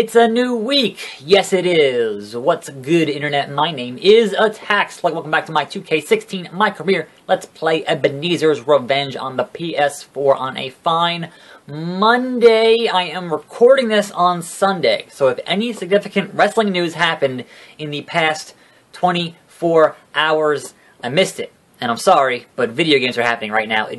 It's a new week. Yes, it is. What's good, Internet? My name is Attack Slug, welcome back to my 2K16, my career. Let's play Ebenezer's Revenge on the PS4 on a fine Monday. I am recording this on Sunday, so if any significant wrestling news happened in the past 24 hours, I missed it. And I'm sorry, but video games are happening right now. It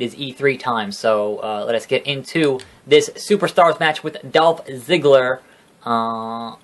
is E3 time, so uh, let us get into this Superstars match with Dolph Ziggler uh,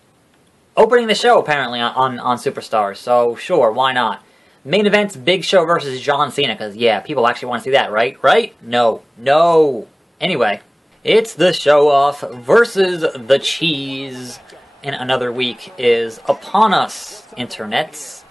opening the show apparently on on Superstars. So sure, why not? Main event's Big Show versus John Cena because yeah, people actually want to see that, right? Right? No, no. Anyway, it's the show off versus the cheese, and another week is upon us, internets.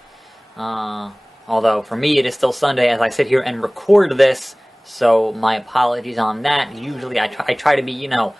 Uh, although for me it is still Sunday as I sit here and record this, so my apologies on that. Usually I try, I try to be, you know,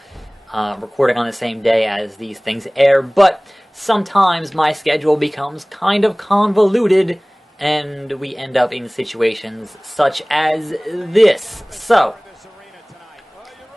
uh, recording on the same day as these things air, but sometimes my schedule becomes kind of convoluted and we end up in situations such as this. So,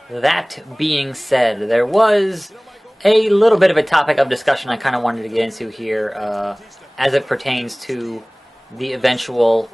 that being said, there was a little bit of a topic of discussion I kind of wanted to get into here uh, as it pertains to the eventual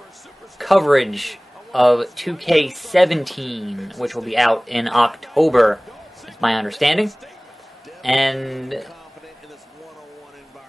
coverage of 2K17, which will be out in October my understanding. And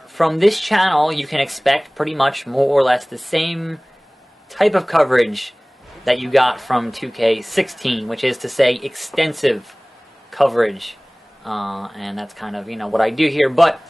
from this channel, you can expect pretty much more or less the same type of coverage that you got from 2K16, which is to say extensive coverage. Uh, and that's kind of, you know, what I do here. But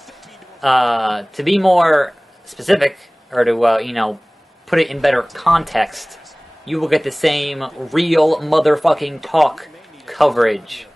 uh, to be more specific, or to, uh, you know, put it in better context, you will get the same real motherfucking talk coverage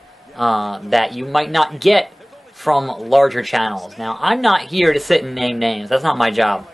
uh, that you might not get from larger channels. Now, I'm not here to sit and name names. That's not my job.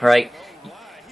Right?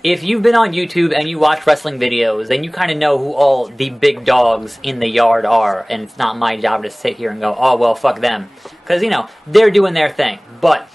If you've been on YouTube and you watch wrestling videos, then you kind of know who all the big dogs in the yard are, and it's not my job to sit here and go, oh, well, fuck them. Because, you know, they're doing their thing. But,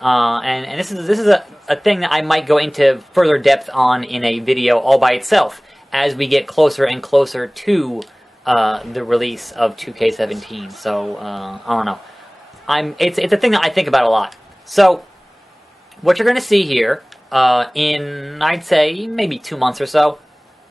uh, and, and this is, this is a, a thing that I might go into further depth on in a video all by itself as we get closer and closer to uh, the release of 2K17. So uh, I don't know. I'm it's it's a thing that I think about a lot. So what you're going to see here uh, in I'd say maybe two months or so,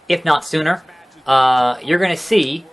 if not sooner, uh, you're going to see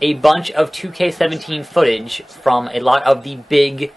a bunch of 2K17 footage from a lot of the big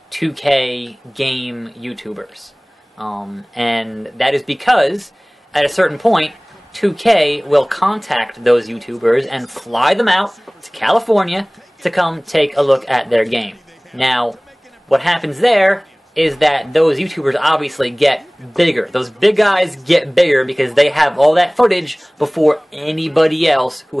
2K game YouTubers. Um, and that is because at a certain point, 2K will contact those YouTubers and fly them out to California to come take a look at their game. Now, what happens there is that those YouTubers obviously get bigger. Those big guys get bigger because they have all that footage before anybody else who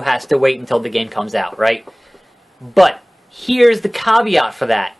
has to wait until the game comes out, right? But here's the caveat for that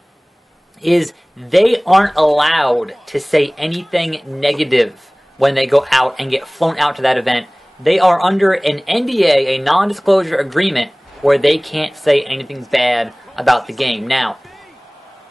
is they aren't allowed to say anything negative when they go out and get flown out to that event they are under an NDA, a non-disclosure agreement, where they can't say anything bad about the game. Now,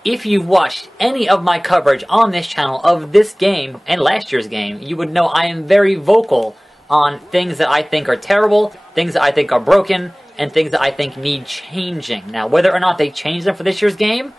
if you've watched any of my coverage on this channel of this game and last year's game, you would know I am very vocal on things that I think are terrible, things that I think are broken, and things that I think need changing. Now, whether or not they change them for this year's game,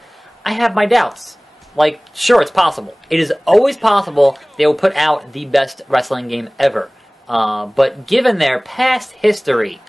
I have my doubts. Like, sure, it's possible. It is always possible they will put out the best wrestling game ever. Uh, but given their past history,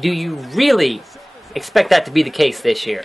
do you really expect that to be the case this year?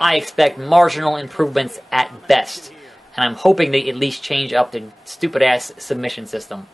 I expect marginal improvements at best, and I'm hoping they at least change up the stupid ass submission system.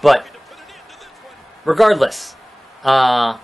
But regardless, uh,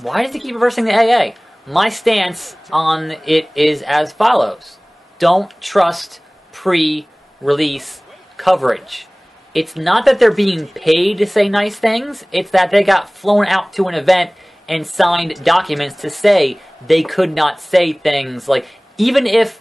why does he keep reversing the AA? My stance on it is as follows: Don't trust pre-release coverage. It's not that they're being paid to say nice things, it's that they got flown out to an event and signed documents to say they could not say things like, even if,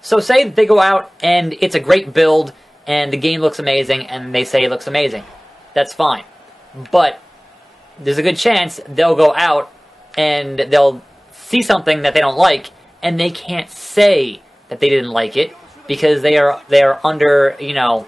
so say they go out and it's a great build and the game looks amazing and they say it looks amazing. That's fine. But there's a good chance they'll go out and they'll see something that they don't like and they can't say that they didn't like it because they are they are under, you know,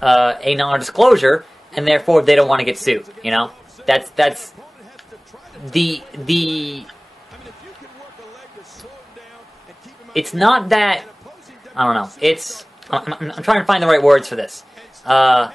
uh, a non-disclosure, and therefore they don't want to get sued. You know, that's that's the the it's not that I don't know. It's I'm, I'm, trying to find the right words for this. Uh,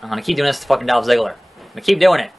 I'm gonna keep doing this to fucking Dolph Ziggler. I'm gonna keep doing it.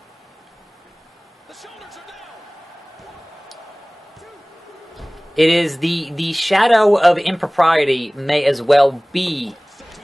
It is the the shadow of impropriety may as well be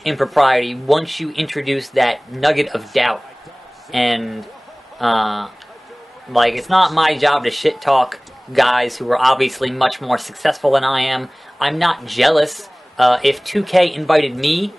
impropriety once you introduce that nugget of doubt. And uh, like it's not my job to shit talk guys who are obviously much more successful than I am. I'm not jealous. Uh, if 2K invited me,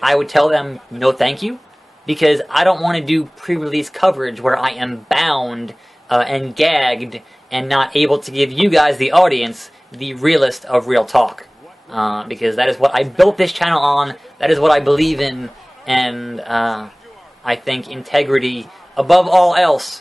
I would tell them no thank you because I don't want to do pre-release coverage where I am bound uh, and gagged and not able to give you guys, the audience, the realest of real talk. Uh, because that is what I built this channel on, that is what I believe in, and uh, I think integrity, above all else,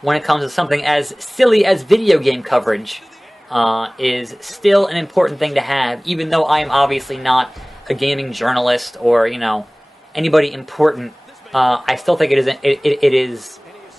when it comes to something as silly as video game coverage, uh, is still an important thing to have, even though I am obviously not a gaming journalist or, you know, anybody important. Uh, I still think it is, it, it, it is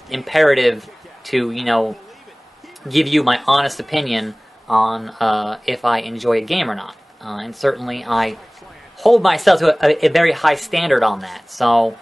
imperative to, you know, give you my honest opinion on uh, if I enjoy a game or not. Uh, and certainly I hold myself to a, a, very high standard on that. So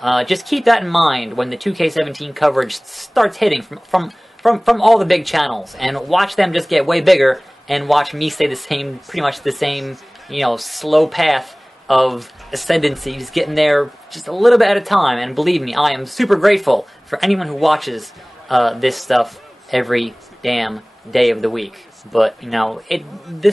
uh, just keep that in mind when the 2K17 coverage starts hitting from, from, from, from all the big channels. And watch them just get way bigger and watch me stay the same, pretty much the same, you know, slow path of ascendancy, just getting there just a little bit at a time. And believe me, I am super grateful for anyone who watches uh, this stuff every damn day of the week. But, you know, it the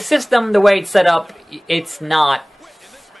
system, the way it's set up, it's not...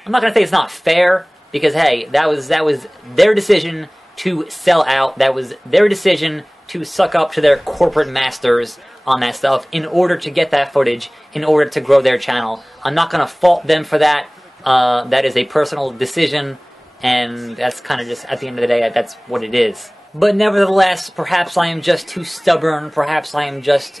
I'm not to say it's not fair, because, hey, that was that was their decision to sell out. That was their decision to suck up to their corporate masters on that stuff in order to get that footage, in order to grow their channel. I'm not to fault them for that. Uh, that is a personal decision, and that's kind of just, at the end of the day, that's what it is. But nevertheless, perhaps I am just too stubborn, perhaps I am just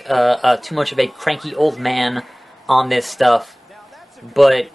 uh, uh, too much of a cranky old man on this stuff. But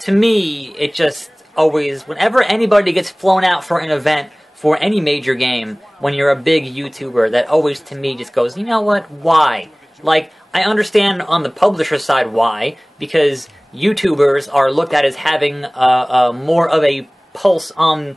to me, it just always, whenever anybody gets flown out for an event for any major game, when you're a big YouTuber, that always to me just goes, you know what, why? Like, I understand on the publisher side why, because YouTubers are looked at as having uh, uh, more of a pulse on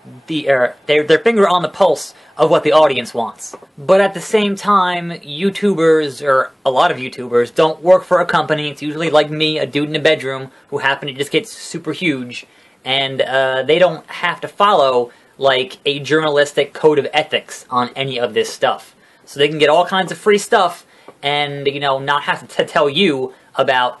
the uh, their their finger on the pulse of what the audience wants. But at the same time, YouTubers or a lot of YouTubers don't work for a company. It's usually like me, a dude in a bedroom who happen to just get super huge, and uh, they don't have to follow like a journalistic code of ethics on any of this stuff. So they can get all kinds of free stuff and you know not have to tell you about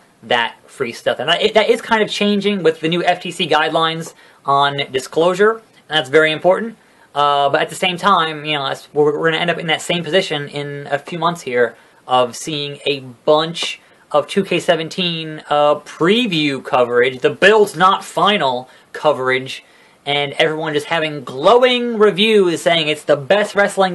that free stuff. And that, is kind of changing with the new FTC guidelines on disclosure that's very important. Uh, but at the same time, you know, we're, we're going to end up in that same position in a few months here of seeing a bunch of 2K17 uh, preview coverage, the build's not final coverage, and everyone just having glowing reviews saying it's the best wrestling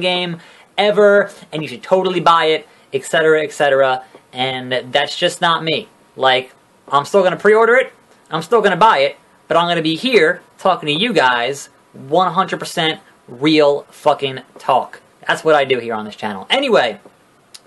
game ever, and you should totally buy it, etc., etc. And that's just not me. Like, I'm still going to pre-order it, I'm still going to buy it, but I'm going to be here talking to you guys 100% real fucking talk. That's what I do here on this channel. Anyway,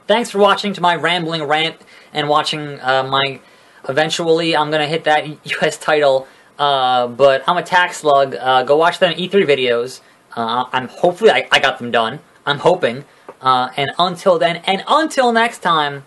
thanks for watching to my rambling rant and watching uh, my... Eventually, I'm going to hit that U.S. title, uh, but I'm Attack Slug. Uh, go watch them E3 videos. Uh, I'm hopefully I, I, got them done. I'm hoping. Uh, and until then, and until next time,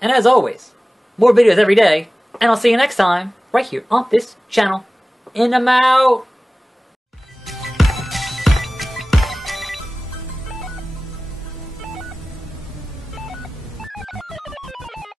and as always, more videos every day, and I'll see you next time, right here on this channel. In I'm out!